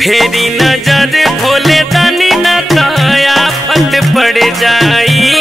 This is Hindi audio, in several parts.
फेरी नज़र भोले दानी ना तया फट पड़ जाई।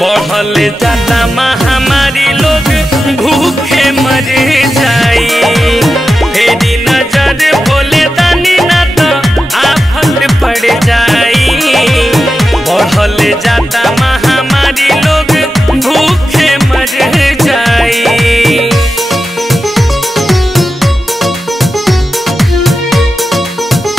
बढ़ल जा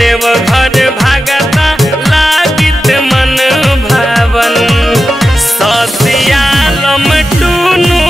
देवघर भागता लागित मन भावन। ससियालम टूनू,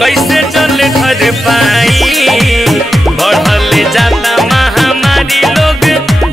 कैसे चल घर पाई? बढ़ल जाता महामारी लोग,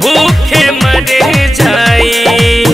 भूखे मर जाई।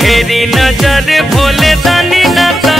फेरी नज़र भोले दानी ना तो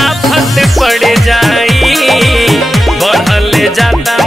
आफत पड़ जाई। बढ़ल जाता